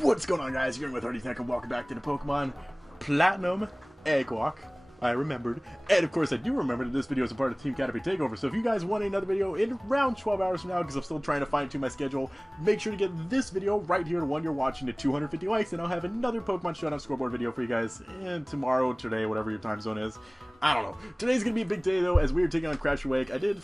What's going on guys? You're with Hardy Tech and welcome back to the Pokemon Platinum Egglocke. I remembered. And of course I do remember that this video is a part of Team Caterpie Takeover, so if you guys want another video in around 12 hours from now, because I'm still trying to fine tune my schedule, make sure to get this video right here, the one you're watching, to 250 likes, and I'll have another Pokemon Showdown scoreboard video for you guys, and tomorrow, today, whatever your time zone is. I don't know. Today's gonna be a big day though, as we are taking on Crasher Wake. I did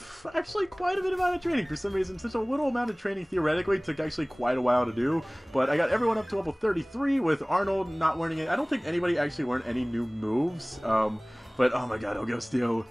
actually quite a bit amount of training for some reason. Such a little amount of training theoretically took actually quite a while to do. But I got everyone up to level 33 with Arnold not learning it. I don't think anybody actually learned any new moves. Um, but oh my god, Augustio.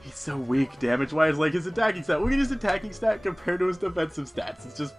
He's so weak damage-wise. Like his attacking stat. Look at his attacking stat compared to his defensive stats. It's just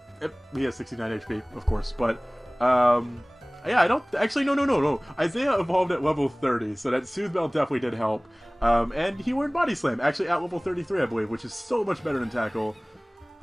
he has 69 HP, of course. But um, yeah, I don't actually. No, no, no, no. Isaiah evolved at level 30, so that Soothe Bell definitely did help. Um, and he learned Body Slam actually at level 33, I believe, which is so much better than Tackle.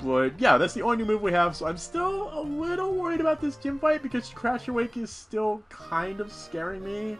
But yeah, that's the only new move we have, so I'm still a little worried about this gym fight because Crasher Wake is still kind of scaring me.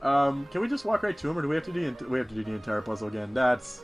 Um, can we just walk right to him, or do we have to do we have to do the entire puzzle again? That's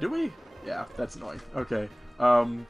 do we? Yeah, that's annoying. Okay. Um,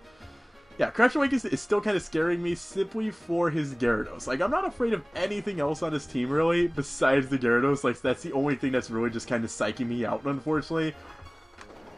yeah, Crash Wake is, still kind of scaring me simply for his Gyarados. Like, I'm not afraid of anything else on his team, really, besides the Gyarados. Like, that's the only thing that's really just kind of psyching me out, unfortunately.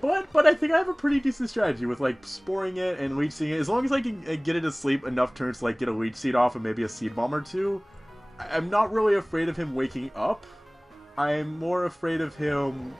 But, but I think I have a pretty decent strategy with, like, sporing it and leech seeding it. As long as I can uh, get it to sleep enough turns to, like, get a leech seed off and maybe a seed bomb or two, I'm not really afraid of him waking up. I'm more afraid of him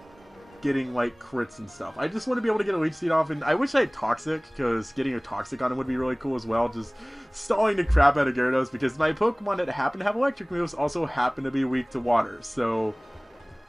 getting like crits and stuff. I just want to be able to get a leech seed off, and I wish I had toxic because getting a toxic on him would be really cool as well. Just stalling the crap out of Gyarados because my Pokemon that happen to have electric moves also happen to be weak to water. So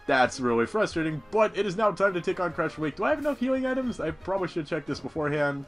that's really frustrating. But it is now time to take on Crash Wake. Do I have enough healing items? I probably should check this beforehand.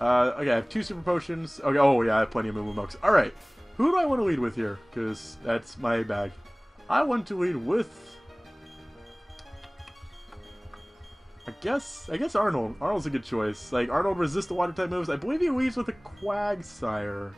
Uh, okay, I have two super potions. Okay, oh yeah, I have plenty of Moo Milks. All right, who do I want to lead with here? Because that's my bag. I want to lead with I guess I guess Arnold. Arnold's a good choice. Like Arnold resists the water type moves. I believe he leads with a Quagsire.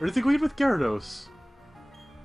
Or does he lead with Gyarados?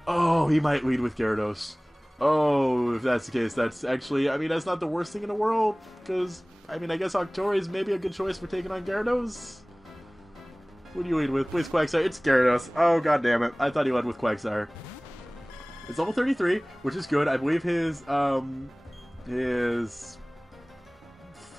Oh, he might lead with Gyarados. Oh, if that's the case, that's actually, I mean, that's not the worst thing in the world, because, I mean, I guess Octory is maybe a good choice for taking on Gyarados. What do you lead with? Please, Quagsire. It's Gyarados. Oh, god damn it. I thought he led with Quagsire. It's level 33, which is good. I believe his, um, his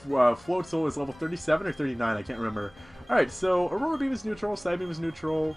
uh, Floatzel is level 37 or 39, I can't remember. Alright, so Aurora Beam is neutral, Psybeam is neutral,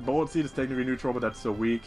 Bullet Seed is technically neutral, but that's so weak.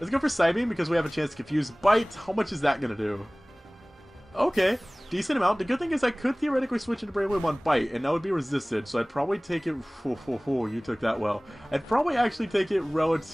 Let's go for Psybeam because we have a chance to confuse Bite. How much is that going to do? Okay, decent amount. The good thing is I could theoretically switch into Brave on Bite, and that would be resisted, so I'd probably take it... Oh, oh, oh, you took that well. I'd probably actually take it relative...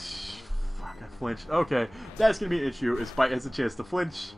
Fuck, I flinched. Okay, that's going to be an issue, is Bite has a chance to flinch.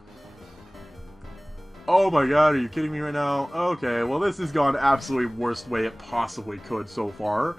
Oh my god, are you kidding me right now? Okay, well this has gone absolutely worst way it possibly could so far.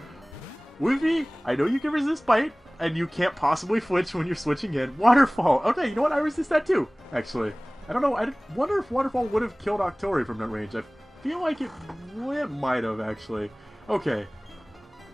Woofy, I know you can resist bite, and you can't possibly flinch when you're switching in. Waterfall! Okay, you know what? I resist that too, actually. I don't know, I wonder if Waterfall would have killed Octory from that range. I feel like it, it might have, actually. Okay,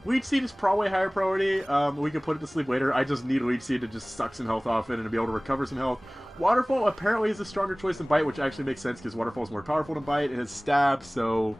Leech Seed is probably higher priority. Um, we can put it to sleep later. I just need Weed Seed to just suck some health off it and to be able to recover some health. Waterfall apparently is a stronger choice than Bite, which actually makes sense because Waterfall is more powerful than Bite and has Stab, so...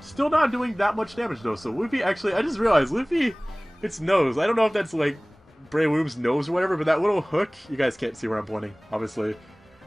Still not doing that much damage though, so Luffy actually, I just realized, Luffy, its nose, I don't know if that's like Breloom's nose or whatever, but that little hook, you guys can't see where I'm pointing, obviously.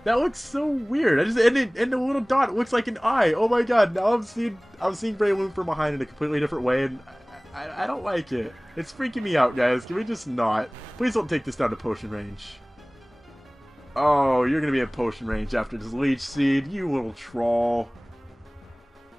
That looks so weird. I just and, it, and the little dot looks like an eye. Oh my god! Now I'm seeing I'm seeing Breloom from behind in a completely different way, and I, I don't like it. It's freaking me out, guys. Can we just not? Please don't take this down to potion range. Oh, you're going to be in potion range after this Leech Seed, you little troll.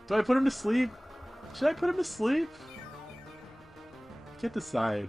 Do I put him to sleep? Should I put him to sleep? I can't decide.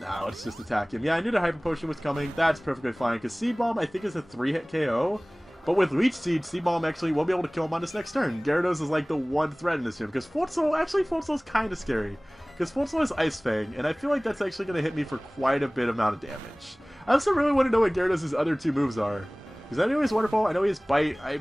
No, let's just attack him. Yeah, I knew the Hyper Potion was coming. That's perfectly fine, because Seed Bomb, I think, is a 3-hit KO. But with Leech Seed, Seed Bomb actually won't be able to kill him on this next turn. Gyarados is like the one threat in this gym, because Floatzel, actually is kind of scary. Because Floatzel has Ice Fang, and I feel like that's actually going to hit me for quite a bit amount of damage. I also really want to know what Gyarados' other two moves are. Because I know he has Waterfall, I know he has Bite, I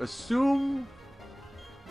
assume...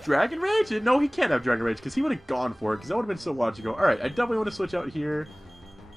Dragon Rage? No, he can't have Dragon Rage, because he would have gone for it, because that would have been so logical. Alright, I definitely want to switch out here.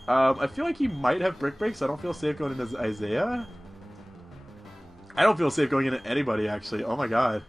Um, I feel like he might have Brick Break, so I don't feel safe going into Isaiah. I don't feel safe going into anybody, actually. Oh my god.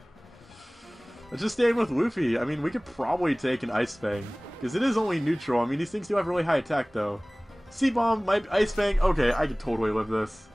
Let's just staying with Luffy. I mean, we could probably take an Ice Fang. Because it is only neutral. I mean, these things do have really high attack, though. Seed Bomb, my Ice Fang. Okay, I could totally live this.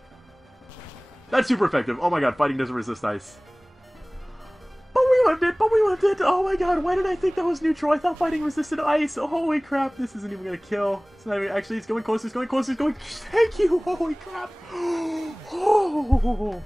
That's super effective. Oh my god, fighting doesn't resist ice. But we lived it, but we lived it! Oh my god, why did I think that was neutral? I thought fighting resisted ice. Oh, holy crap, this isn't even gonna kill. It's not even, actually, it's going closer, it's going closer, it's going... Thank you! Holy crap! Oh,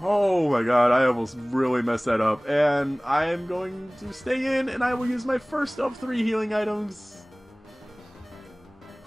oh my god, I almost really messed that up. And I am going to stay in, and I will use my first of three healing items.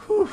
Whew.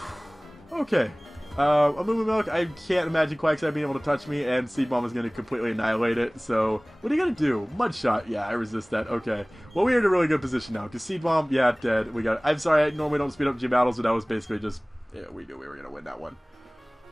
Okay. Uh, Amumu Milk, I can't imagine Quagsire being able to touch me, and Seed Bomb is going to completely annihilate it, so what are you going to do? Mud Shot, yeah, I resist that, okay. Well, we're in a really good position now, because Seed Bomb, yeah, dead, we got it. I'm sorry, I normally don't speed up gym battles, but that was basically just, yeah, we knew we were going to win that one.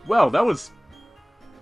Well, that was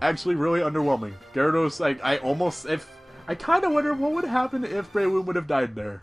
actually really underwhelming. Gyarados, like, I almost, if, I kind of wonder what would happen if Breloom would have died there.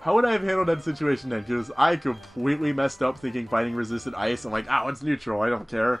How would I have handled that situation then? Because I completely messed up thinking fighting resisted ice. I'm like, oh, it's neutral. I don't care.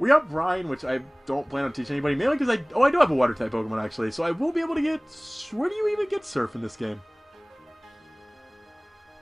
We got Brine, which I don't plan on teaching anybody. Mainly because I... Oh, I do have a water-type Pokemon, actually. So I will be able to get... Where do you even get Surf in this game?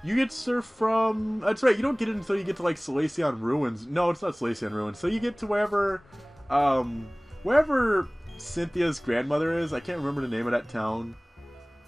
You get Surf from... That's right, you don't get it until you get to, like, Solaceon Ruins. No, it's not Solaceon Ruins. So you get to wherever... Um... Wherever Cynthia's grandmother is. I can't remember the name of that town.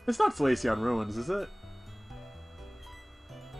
It's not Solaceon Ruins, is it?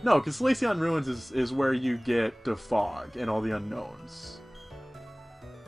No, because Solaceon Ruins is, is where you get the fog and all the unknowns.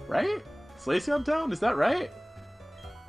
Right? Solaceon Town? Is that right?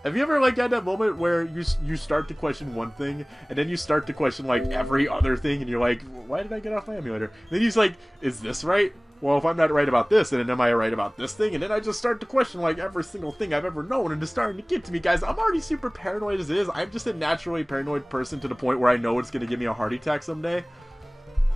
Have you ever like had that moment where you you start to question one thing and then you start to question like every other thing and you're like, why did I get off my emulator? And then he's like, is this right? Well, if I'm not right about this, then am I right about this thing? And then I just start to question like every single thing I've ever known, and it's starting to get to me, guys. I'm already super paranoid as it is. I'm just a naturally paranoid person to the point where I know it's gonna give me a heart attack someday.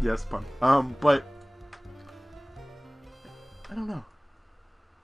Yes, pun. Um, but I don't know.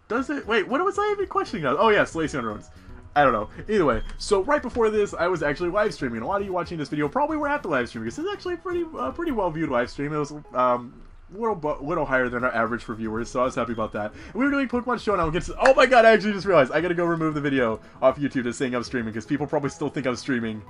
Does it? Wait, what was I even questioning? Oh yeah, Solaceon Ruins. I don't know. Either way, so right before this, I was actually live streaming. A lot of you watching this video probably were at the live stream because it's actually a pretty, uh, pretty well viewed live stream. It was um, little little higher than our average for viewers, so I was happy about that. And we were doing Pokemon Showdown against. Oh my god! I actually just realized I gotta go remove the video off YouTube just saying I'm streaming because people probably still think I'm streaming.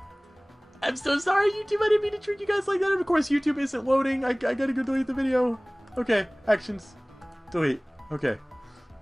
I'm so sorry, YouTube. I didn't mean to treat you guys like that. And of course, YouTube isn't loading. I, I gotta go delete the video. Okay, actions, delete. Okay.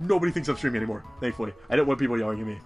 Nobody thinks I'm streaming anymore, thankfully. I don't want people yelling at me.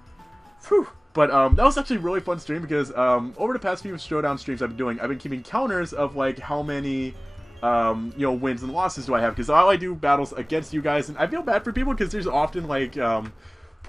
Whew. But um, that was actually a really fun stream because um, over the past few Showdown streams I've been doing, I've been keeping counters of like how many um, you know wins and losses do I have because all I do battles against you guys, and I feel bad for people because there's often like um,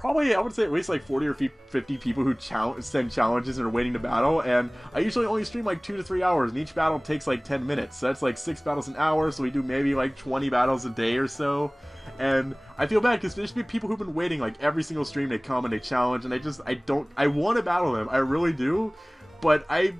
probably I would say at least like 40 or 50 people who send challenges and are waiting to battle, and I usually only stream like two to three hours, and each battle takes like 10 minutes, so that's like six battles an hour, so we do maybe like 20 battles a day or so. And I feel bad because there's been people who've been waiting like every single stream they come and they challenge and I just I don't I want to battle them I really do, but I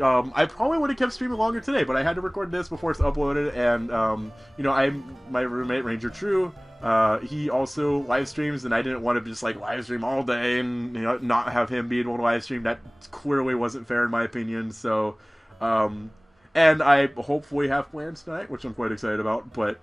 um, I probably would have kept streaming longer today, but I had to record this before it's uploaded, and um, you know, I'm my roommate Ranger True. Uh, he also live streams, and I didn't want to just like live stream all day and you know not have him be able to live stream. That clearly wasn't fair in my opinion. So, um, and I hopefully have plans tonight, which I'm quite excited about. But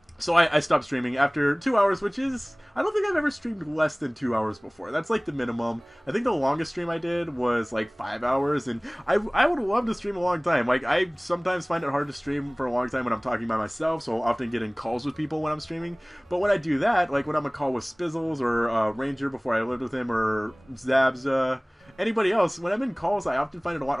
so I, I, stopped streaming after two hours, which is I don't think I've ever streamed less than two hours before. That's like the minimum. I think the longest stream I did was like five hours, and I I would love to stream a long time. Like I sometimes find it hard to stream for a long time when I'm talking by myself, so I'll often get in calls with people when I'm streaming. But when I do that, like when I'm a call with Spizzles or uh, Ranger before I lived with him, or Zabza anybody else, when I'm in calls, I often find it a lot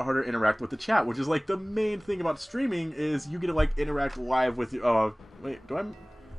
harder to interact with the chat, which is like the main thing about streaming is you get to like interact live with. Uh, wait, do I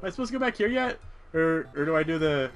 Am I supposed to go back here yet? Or, or do I do the...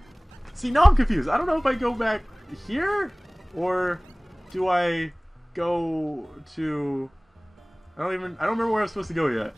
See, now I'm confused. I don't know if I go back here, or do I go to... I don't even... I don't remember where I'm supposed to go yet.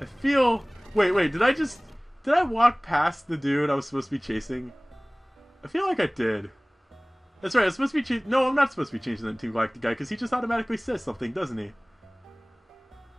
I feel... Wait, wait, did I just... Did I walk past the dude I was supposed to be chasing? I feel like I did. That's right, I'm supposed to be. No, I'm not supposed to be chasing that Team Galactic guy, because he just automatically says something, doesn't he?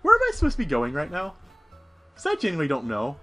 Where am I supposed to be going right now? Because I genuinely don't know.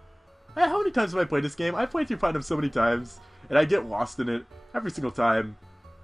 Uh, how many times have I played this game? I've played through Platinum so many times, and I get lost in it every single time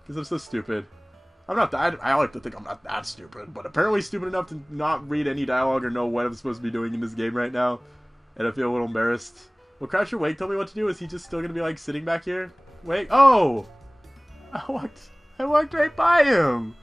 because I'm so stupid. I'm not that. I like to think I'm not that stupid, but apparently stupid enough to not read any dialogue or know what I'm supposed to be doing in this game right now, and I feel a little embarrassed. Will Crasher Wake tell me what to do? Is he just still gonna be like sitting back here? Wait. Oh! I walked. I walked right by him.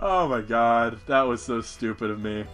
Oh my god, that was so stupid of me.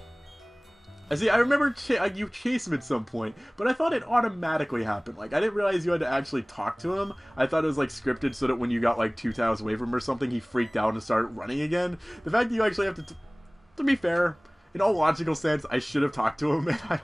I see. I remember you chase him at some point, but I thought it automatically happened. Like I didn't realize you had to actually talk to him. I thought it was like scripted so that when you got like two tiles away from him or something, he freaked out and started running again. The fact that you actually have to, to be fair, in all logical sense, I should have talked to him. And I,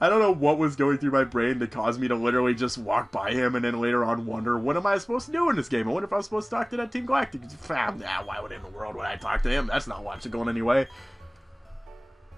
I don't know what was going through my brain that caused me to literally just walk by him and then later on wonder, what am I supposed to do in this game? I wonder if I was supposed to talk to that Team Galactic. Nah, why would in the world would I talk to him? That's not logical anyway.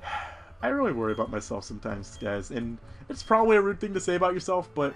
I really worry about myself sometimes, guys, and it's probably a rude thing to say about yourself, but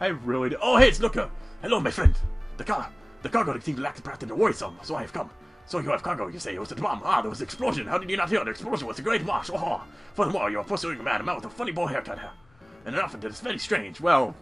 I really do. Oh, hey, it's Looker! Hello, my friend! The car! The cargo team lacked the to worry some, so I have come. So you have cargo, you say it was a bomb. Ah, there was an explosion. How did you not hear? The explosion was a great march. Oh, furthermore, you are pursuing a man, a man with a funny bow haircut. And an outfit that is very strange. Well,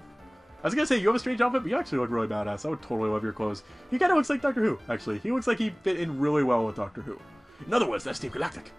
I was gonna say, you have a strange outfit, but you actually look really badass. I would totally love your clothes. He kinda looks like Doctor Who, actually. He looks like he fit in really well with Doctor Who. In other words, that's Team Galactic.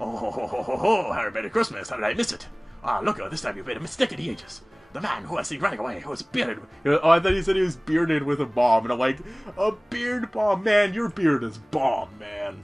Oh, ho, ho, ho, ho, Harry, Merry Christmas. How did I miss it? Ah, look, uh, this time you've made a mistake at the ages. The man who I see running away, who was bearded. Oh, I thought he said he was bearded with a bomb, and I'm like, a beard bomb, man. Your beard is bomb, man.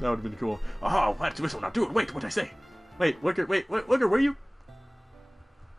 That would have been cool. Aha, what this will not do it. Wait, what I say? Wait, Looker, wait, Looker, were you?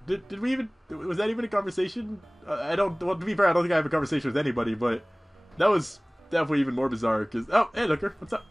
Did, did we even, was that even a conversation? Uh, I don't, well, to be fair, I don't think I have a conversation with anybody, but that was definitely even more bizarre, because, oh, hey, Looker, what's up?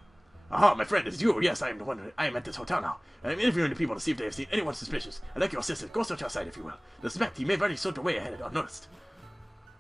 Aha, my friend, it's you. Yes, I am the one. I am at this hotel now. And I'm interviewing the people to see if they have seen anyone suspicious. I'd like your assistant. Go search outside if you will. The suspect, he may have already slipped away ahead of unnoticed.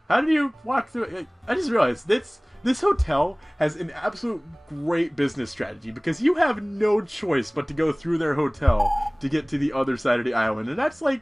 How did you walk through it? I just realized this this hotel has an absolute great business strategy because you have no choice but to go through their hotel to get to the other side of the island. And that's like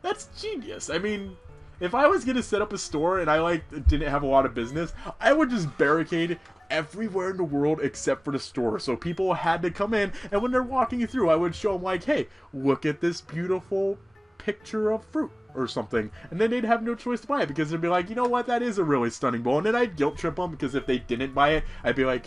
that's genius. I mean, if I was gonna set up a store and I like didn't have a lot of business, I would just barricade everywhere in the world except for the store. So people had to come in, and when they're walking through, I would show them like, "Hey, look at this beautiful picture of fruit." Or something, and then they'd have no choice to buy it because they'd be like, you know what, that is a really stunning bowl. And then I'd guilt trip them because if they didn't buy it, I'd be like,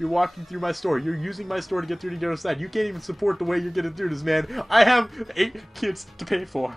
you're walking through my store. You're using my store to get through to the other side. You can't even support the way you're getting through this, man. I have eight kids to pay for.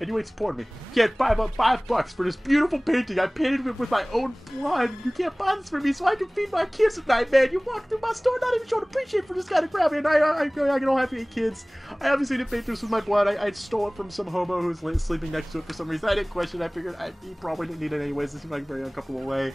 And you ain't supporting me. You can't buy about five bucks for this beautiful painting. I painted it with my own blood. You can't buy this for me so I can feed my kids at night, man. You walk through my store not even showing appreciation for this kind of crap, and I, I, I, I don't have eight kids. I obviously didn't paint this with my blood. I, I stole it from some hobo who's sleeping next to it for some reason. I didn't question. I figured I, he probably didn't need it anyways. It seemed like a very uncomfortable way.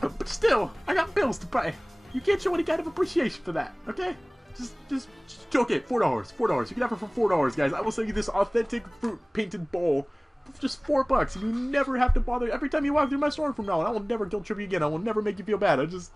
But still, I got bills to pay. You can't show any kind of appreciation for that, okay? Just, just, just okay, four dollars, four dollars. You can have it for four dollars, guys. I will sell you this authentic fruit painted bowl for just four bucks, you never have to bother. Every time you walk through my store from now on, I will never guilt trip you again. I will never make you feel bad. I just,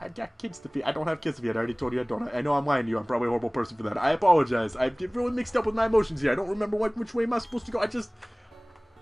I got kids to feed. I don't have kids to feed. I already told you I don't. I know I'm lying to you. I'm probably a horrible person for that. I apologize. I get really mixed up with my emotions here. I don't remember what which way am I supposed to go. I just.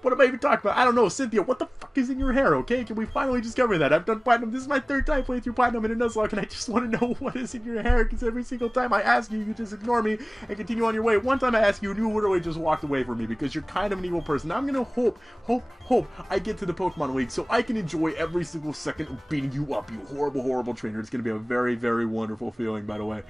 What am I even talking about? I don't know. Cynthia, what the fuck is in your hair, okay? Can we finally discover that? I've done Platinum. This is my third time playing through Platinum in a Nuzlocke, and I just want to know what is in your hair, because every single time I ask you, you just ignore me and continue on your way. One time I asked you, and you literally just walked away from me, because you're kind of an evil person. I'm to hope, hope, hope I get to the Pokemon League, so I can enjoy every single second of beating you up, you horrible, horrible trainer. It's to be a very, very wonderful feeling, by the way.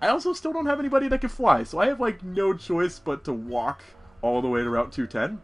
I also still don't have anybody that can fly, so I have, like, no choice but to walk all the way to Route 210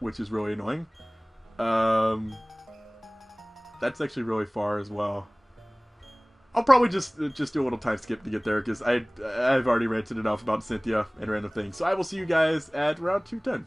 which is really annoying. Um, that's actually really far as well. I'll probably just just do a little time skip to get there because I I've already ranted enough about Cynthia and random things. So I will see you guys at round 210.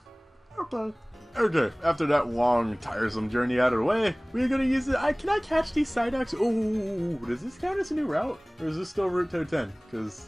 Okay. Okay, after that long, tiresome journey out of the way, we're gonna use it. I can I catch these Psyducks? Oh, does this count as a new route, or is this still Route 210? Because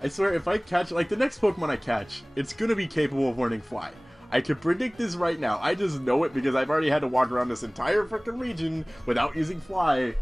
I swear, if I catch like the next Pokemon I catch, it's gonna be capable of learning Fly. I can predict this right now. I just know it because I've already had to walk around this entire freaking region without using fly.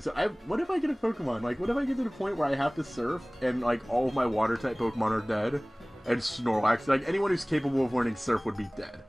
So I, what if I get a Pokemon? Like, what if I get to the point where I have to surf and, like, all of my water-type Pokemon are dead? And Snorlax, like, anyone who's capable of learning surf would be dead.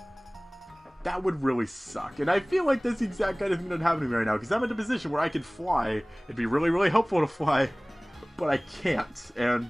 That would really suck. And I feel like that's the exact kind of thing that's happening right now, because I'm in a position where I can fly. It'd be really, really helpful to fly, but I can't. And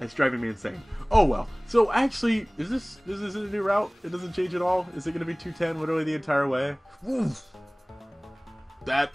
it's driving me insane. Oh well. So actually, is this is this a new route? It doesn't change at all. Is it going to be 210 literally the entire way? Oof. That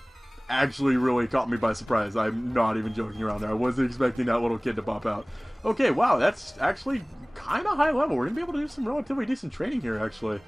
actually really caught me by surprise. I'm not even joking around there. I wasn't expecting that little kid to pop out. Okay, wow, that's actually kind of high level. We're going to be able to do some relatively decent training here, actually.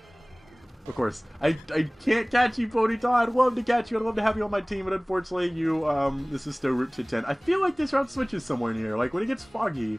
of course. I, I can't catch you, Ponyta. I'd love to catch you. I'd love to have you on my team, but unfortunately, you, um, this is still route 210. I feel like this route switches somewhere in here. Like, when it gets foggy,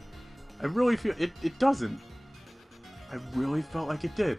I really feel... It, it doesn't. I really felt like it did.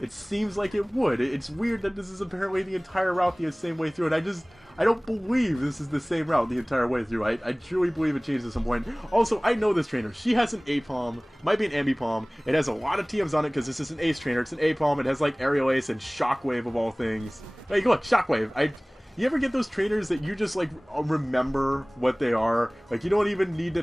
It seems like it would. It's weird that this is apparently the entire route the same way through, and I just... I don't believe this is the same route the entire way through. I, I truly believe it changed at some point. Also, I know this trainer. She has an Aipom. Might be an Ambipom. It has a lot of TMs on it because this is an Ace trainer. It's an Aipom. It has like Aerial Ace and Shockwave of all things. Like, look, Shockwave. I you ever get those trainers that you just like uh, remember what they are? Like you don't even need to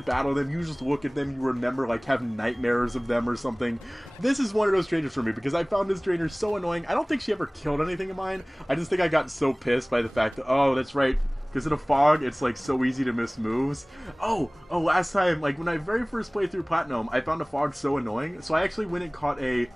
battle them. You just look at them, you remember like have nightmares of them or something. This is one of those trainers for me because I found this trainer so annoying. I don't think she ever killed anything of mine. I just think I got so pissed by the fact that oh, that's right. Because in a fog, it's like so easy to miss moves. Oh, oh, last time, like when I very first played through Platinum, I found a fog so annoying. So I actually went and caught a,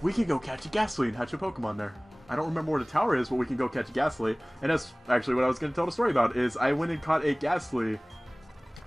we can go catch a Gastly and hatch a Pokemon there. I don't remember where the tower is, but we can go catch a Gastly. And that's actually what I was going to tell the story about, is I went and caught a Gastly,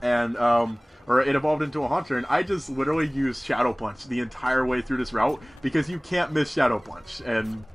and, um, or it evolved into a Haunter, and I just literally used Shadow Punch the entire way through this route, because you can't miss Shadow Punch, and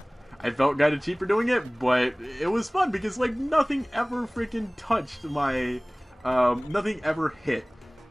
I felt kind of cheap for doing it, but it was fun, because, like, nothing ever freaking touched my, um, nothing ever hit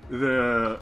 the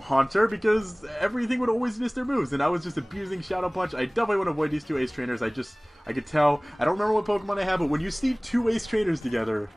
Haunter because everything would always miss their moves, and I was just abusing Shadow Punch. I definitely want to avoid these two Ace Trainers. I just, I could tell. I don't remember what Pokemon I have, but when you see two Ace Trainers together,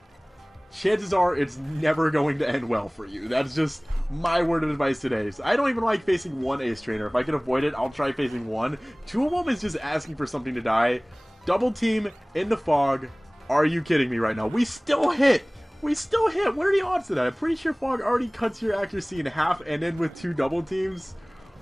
chances are it's never going to end well for you. That's just my word of advice today. So I don't even like facing one Ace Trainer. If I can avoid it, I'll try facing one. Two of them is just asking for something to die. Double team in the fog. Are you kidding me right now? We still hit! We still hit. What are the odds of that? I'm pretty sure Fog already cuts your accuracy in half and then with two double teams.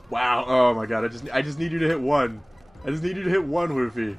Wow. Oh my god. I just I just need you to hit one. I just need you to hit one, Woofy.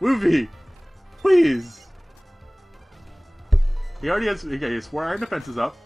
Woofy! Please! He already has... Okay, his four iron defense is up.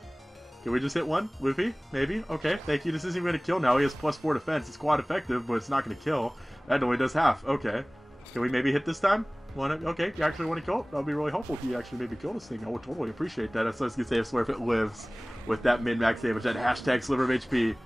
Can we just hit one? Woofy? Maybe? Okay, thank you. This isn't even going to kill now. He has plus four defense. It's quite effective, but it's not going to kill. That only does half. Okay. Can we maybe hit this time? Want to? Okay, you actually want to kill it? That would be really helpful if you actually maybe kill this thing. I would totally appreciate that. I was gonna say. I swear if it lives with that min-max damage, that hashtag sliver of HP,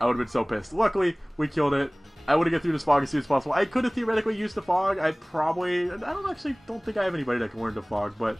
I would have been so pissed. Luckily, we killed it. I want to get through this fog as soon as possible. I could have theoretically used the fog. I probably... I don't actually don't think I have anybody that can learn the fog, but...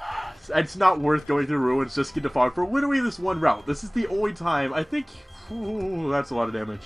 It's not worth going through ruins just to get the fog for literally this one route. This is the only time. I think... Ooh, that's a lot of damage.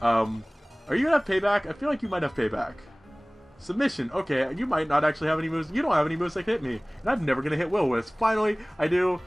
Um, are you going to have payback? I feel like you might have payback. Submission. Okay, you might not actually have any moves. You don't have any moves that hit me. And I'm never going to hit Will-O-Wisp. Finally, I do.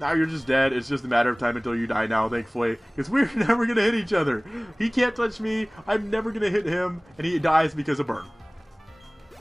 Now you're just dead. It's just a matter of time until you die now, thankfully. Because we're never going to hit each other. He can't touch me. I'm never going to hit him. And he dies because of burn.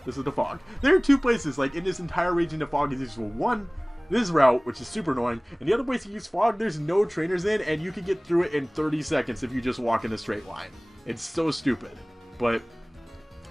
This is the fog. There are two places, like, in this entire region, the fog is useful. One, this route, which is super annoying. And the other place you use fog, there's no trainers in, and you can get through it in 30 seconds if you just walk in a straight line. It's so stupid. But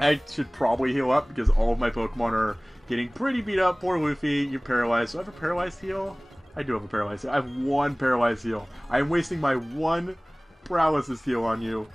I should probably heal up because all of my Pokemon are getting pretty beat up. Poor Luffy, you're paralyzed. So I have a paralyzed heal? I do have a paralyzed heal. I have one paralyzed heal. I'm wasting my one paralysis heal on you.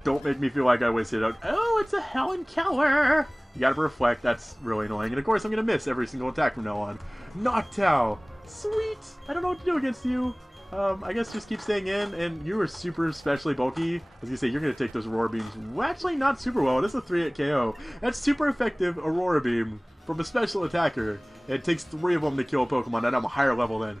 Don't make me feel like I wasted it. Oh, it's a Helen Keller! You gotta reflect, that's really annoying. And of course I'm gonna miss every single attack from now on. Noctowl! Sweet! I don't know what to do against you. Um, I guess just keep staying in, and you are super especially bulky. As you say, you're going to take those Aurora Beams. Well, actually, not super well. It is a 3-hit KO. That's super effective Aurora Beam from a special attacker. It takes three of them to kill a Pokemon, and I'm a higher level then.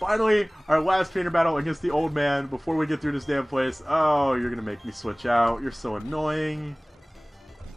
Finally, our last trainer battle against the old man before we get through this damn place. Oh, you're going to make me switch out. You're so annoying.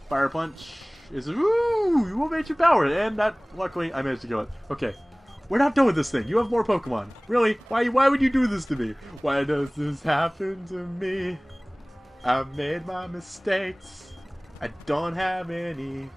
Fire Punch is... Ooh! You will your power, and that, luckily, I managed to kill it. Okay, we're not done with this thing. You have more Pokemon. Really? Why Why would you do this to me? Why does this happen to me? I've made my mistakes. I don't have any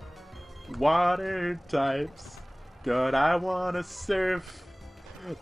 water types. God, I wanna surf.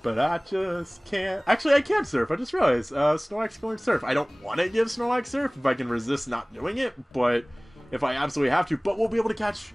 But I just can't. Actually, I can't surf. I just realized. Uh, Snorlax going surf. I don't want to give Snorlax surf if I can resist not doing it, but if I absolutely have to. But we'll be able to catch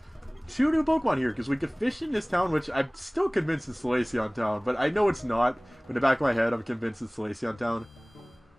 two new Pokemon here, because we could fish in this town, which I'm still convinced is Solaceon Town, but I know it's not. In the back of my head, I'm convinced it's Solaceon Town.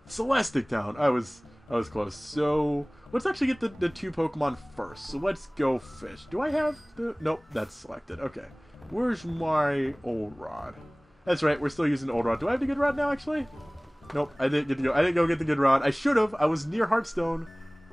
Celestic Town! I was I was close. So, let's actually get the, the two Pokemon first. So let's go fish. Do I have the... Nope, that's selected. Okay. Where's my old rod? That's right, we're still using old rod. Do I have the good rod now, actually? Nope, I didn't get to go. I didn't go get the good rod. I should have. I was near Hearthstone.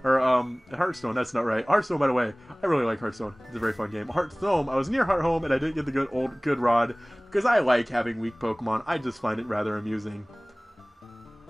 Or, um, Hearthstone, that's not right. Hearthstone, by the way, I really like Hearthstone. It's a very fun game. Hearthstone, I was near Hearthome, and I didn't get the good old good rod, because I like having weak Pokemon. I just find it rather amusing.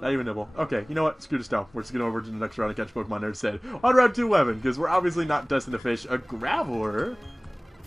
Not even nibble. Okay, you know what? Screw this down. We're just going over to the next round and catch Pokemon there instead. On round 211, because we're obviously not destined to fish a Graveler.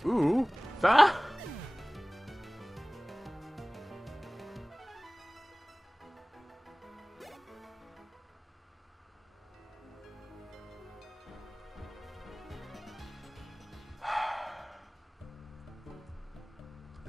Ooh. Ah!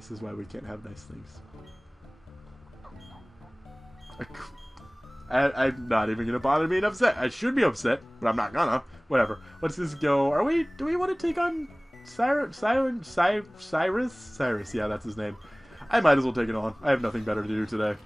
This is why we can't have nice things. I, am not even gonna bother being upset. I should be upset, but I'm not gonna. Whatever. Let's just go. Are we? Do we want to take on Cyrus? Cyrus? Cyrus? Cyrus? Yeah, that's his name. I might as well take it on. I have nothing better to do today.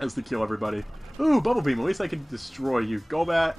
As to kill everybody. Ooh, Bubble Beam. At least I can destroy you. Golbat.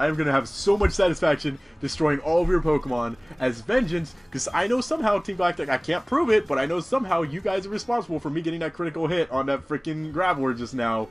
I'm going to have so much satisfaction destroying all of your Pokemon as vengeance, because I know somehow, Team Galactic, I can't prove it, but I know somehow you guys are responsible for me getting that critical hit on that freaking Graveler just now.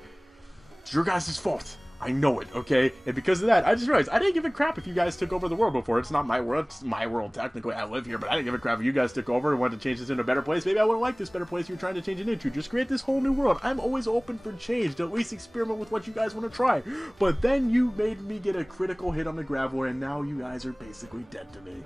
It's your guys' fault. I know it, okay? And because of that, I just realized I didn't give a crap if you guys took over the world before. It's not my world. It's my world, technically. I live here, but I didn't give a crap if you guys took over and wanted to change this into a better place. Maybe I wouldn't like this better place you're trying to change it into. Just create this whole new world. I'm always open for change to at least experiment with what you guys want to try. But then you made me get a critical hit on the Graveler, and now you guys are basically dead to me.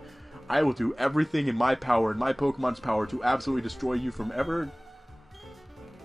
I will do everything in my power, in my Pokemon's power, to absolutely destroy you from ever...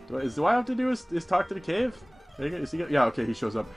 Do I, is, do I have to do is, is talk to the cave? Is he, yeah, okay, he shows up.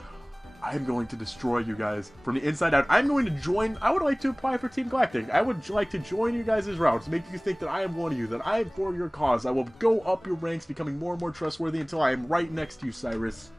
I'm going to destroy you guys from the inside out. I'm going to join. I would like to apply for Team Galactic. I would like to join you guys' as routes, make you think that I am one of you, that I am for your cause. I will go up your ranks, becoming more and more trustworthy until I am right next to you, Cyrus.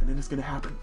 And then it's going to happen.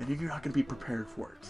And you're not going to be prepared for it.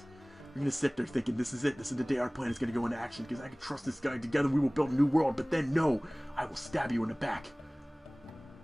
You're going to sit there thinking, this is it. This is the day our plan is going to go into action because I can trust this guy. Together we will build a new world. But then, no, I will stab you in the back.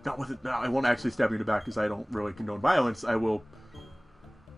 Not with it. No, I won't actually stab you in the back because I don't really condone violence. I will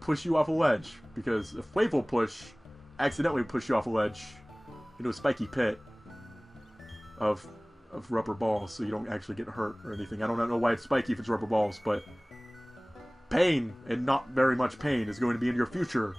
push you off a ledge. Because if Playful Push accidentally push you off a ledge into a spiky pit of of rubber balls so you don't actually get hurt or anything. I don't know why it's spiky if it's rubber balls, but pain and not very much pain is going to be in your future.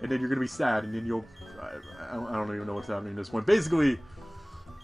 And then you're going to be sad and then you'll... I, I don't even know what's happening in this one. Basically,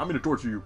I'm going to torture you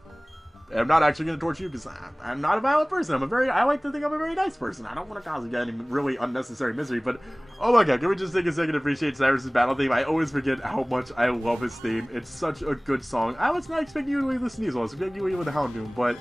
I'm not actually going to torture you because I'm not a violent person. I'm a very, I like to think I'm a very nice person. I don't want to cause any really unnecessary misery, but oh my god, can we just take a second to appreciate Cyrus's battle theme? I always forget how much I love his theme. It's such a good song. I was not expecting you to leave the Sneasel. I was expecting you to leave with the Houndoom, but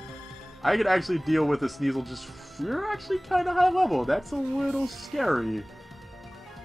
I could actually deal with a Sneasel just, you're actually kind of high level. That's a little scary.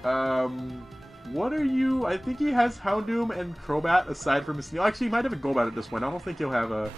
Um, what are you, I think he has Houndoom and Crobat aside from his Sneasel. Actually, he might have a Golbat at this point. I don't think he'll have a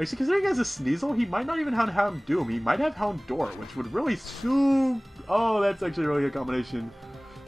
Actually, considering he has a Sneasel, he might not even have Houndoom. He might have Houndour, which would really suit... Oh, that's actually a really good combination.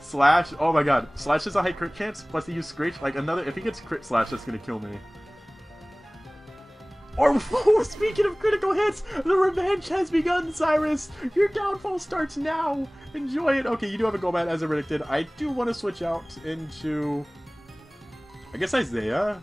Slash, oh my god. Slash is a high crit chance, plus he use Screech. Like, another... If he gets crit Slash, that's gonna kill me. Or, oh, speaking of critical hits, the revenge has begun, Cyrus! Your downfall starts now! Enjoy it! Okay, you do have a Golbat, as I predicted. I do want to switch out into... I guess Isaiah?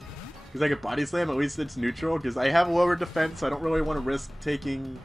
Because I could body slam, at least it's neutral. Because I have lower defense, so I don't really want to risk taking...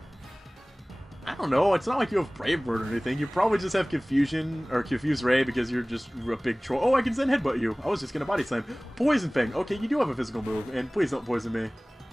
I don't know, it's not like you have Brave Bird or anything. You probably just have Confusion, or Confuse Ray because you're just a big troll. Oh, I can Zen Headbutt you. I was just to body slam. Poison Fang. Okay, you do have a physical move, and please don't poison me.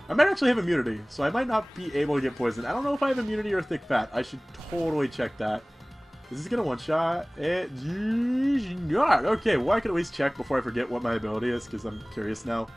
I might actually have immunity, so I might not be able to get poisoned. I don't know if I have immunity or thick fat. I should totally check that. Is this gonna one-shot it? Not. Okay, well I can at least check before I forget what my ability is, because I'm curious now.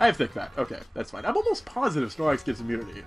I have Thick Fat. Okay, that's fine. I'm almost positive Snorlax gives immunity.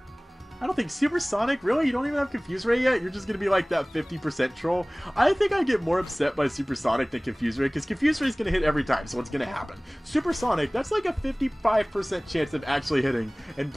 I don't think Supersonic, really? You don't even have Confuse Ray yet? You're just gonna be like that 50% troll? I think I get more upset by Supersonic than Confuse Ray, because Confuse Ray is gonna hit every time, so what's gonna happen? Supersonic, that's like a 55% chance of actually hitting, and...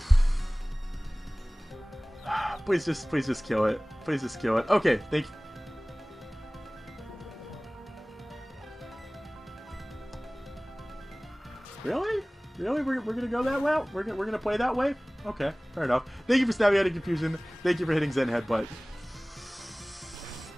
Please just, please just kill it. Please just kill it. Okay, thank you. Really? Really? We're, we're gonna go that way? We're gonna, we're gonna play that way? Okay, fair enough. Thank you for snapping out of confusion. Thank you for hitting Zen Headbutt.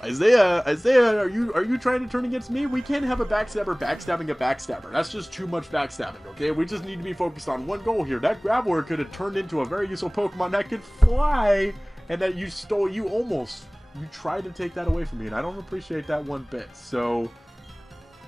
Isaiah, Isaiah, are you are you trying to turn against me? We can't have a backstabber backstabbing a backstabber. That's just too much backstabbing, okay? We just need to be focused on one goal here. That Graveler could have turned into a very useful Pokemon that could fly, and that you stole, you almost, you tried to take that away from me, and I don't appreciate that one bit. So,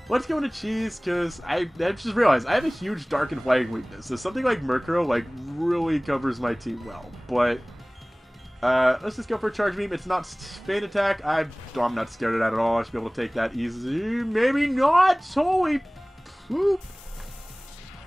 let's go into cheese because I, I just realized I have a huge dark and flying weakness. So something like Murkrow like really covers my team well. But uh, let's just go for a charge beam. It's not feint attack. I, I'm not scared of that at all. I should be able to take that easy. Maybe not. Holy poop.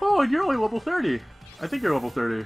Oh, you're only level 30. I think you're level 30.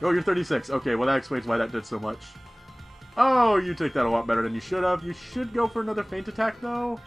Oh, you're 36. Okay, well that explains why that did so much. Oh, you take that a lot better than you should have. You should go for another feint attack, though.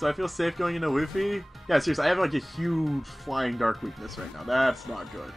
So I feel safe going into Luffy. Yeah, seriously, I have like a huge flying dark weakness right now. That's not good.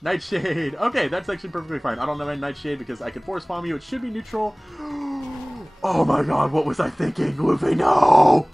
Nightshade. Okay, that's actually perfectly fine. I don't have any Nightshade because I can force palm you. It should be neutral. oh my god, what was I thinking? Luffy, no!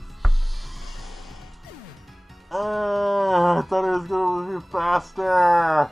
Oh, I thought it was going to be faster.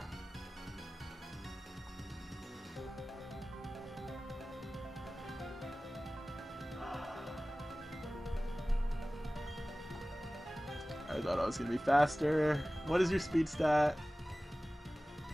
Oh, I thought I was going to be faster. What is your speed stat?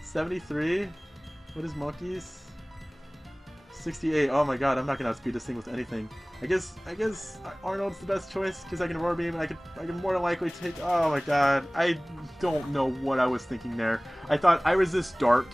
73? What is Monkey's? 68. Oh my god, I'm not to outspeed this thing with anything. I guess I guess Arnold's the best choice because I can roar beam and I can I can more than likely take. Oh my god, I don't know what I was thinking there. I thought I resist dark,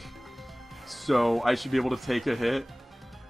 so I should be able to take a hit.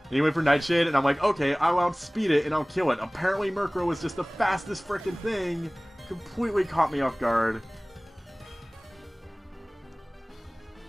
And he went for Nightshade, and I'm like, okay, I'll outspeed it and I'll kill it. Apparently, Murkrow was just the fastest freaking thing. Completely caught me off guard.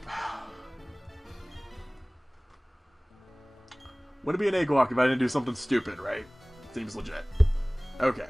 Wouldn't be an Egglocke if I didn't do something stupid, right? Seems legit. Okay.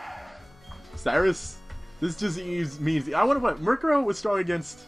Cyrus, this just means I want to put Murkrow was strong against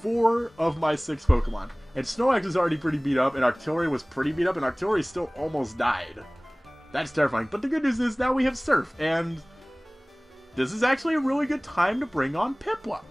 four of my six Pokemon. And Snorlax is already pretty beat up, and Octillery was pretty beat up, and Octillery still almost died. That's terrifying. But the good news is now we have Surf, and this is actually a really good time to bring on Piplup.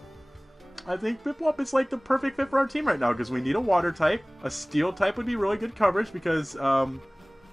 I think Piplup is like the perfect fit for our team right now because we need a water type. A steel type would be really good coverage because um,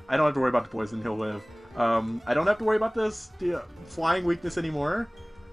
I don't have to worry about the poison. He'll live. Um, I don't have to worry about this the flying weakness anymore.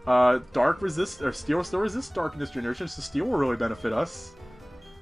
Uh, dark resist or steel still resists darkness inertia, so steel will really benefit us.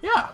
Yeah,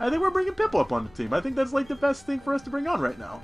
I think we're bringing Piplup on the team. I think that's like the best thing for us to bring on right now.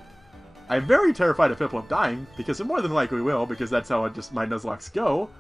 I'm very terrified of Piplup dying because it more than likely will because that's how I just my Nuzlockes go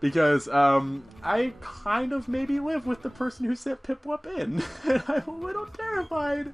because um, I kind of maybe live with the person who sent Piplup in, and I'm a little terrified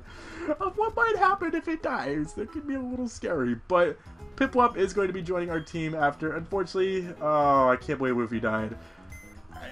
of what might happen if it dies. That could be a little scary, but Piplup is going to be joining our team after, unfortunately, oh, I can't believe Luffy died.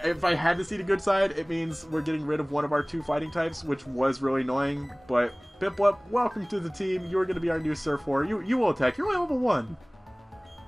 If I had to see the good side, it means we're getting rid of one of our two fighting types, which was really annoying, but Piplup, welcome to the team. You're going to be our new Surf War. You, you will attack. You're only level 1.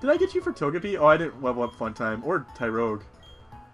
Did I get you for Togepi? Oh, I didn't level up Funtime. Or Tyrogue.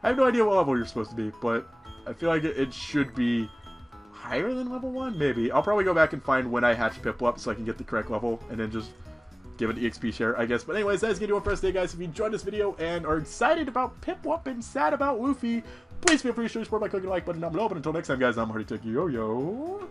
I have no idea what level you're supposed to be, but I feel like it, should be higher than level 1? Maybe. I'll probably go back and find when I hatch Piplup so I can get the correct level, and then just give it an EXP share, I guess. But anyways, that's going to do it for us today, guys. If you enjoyed this video and are excited about Piplup and sad about Luffy, please feel free to support by clicking the like button down below. But until next time, guys, I'm Hardy Tech Yo-Yo.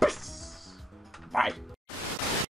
Peace! Bye!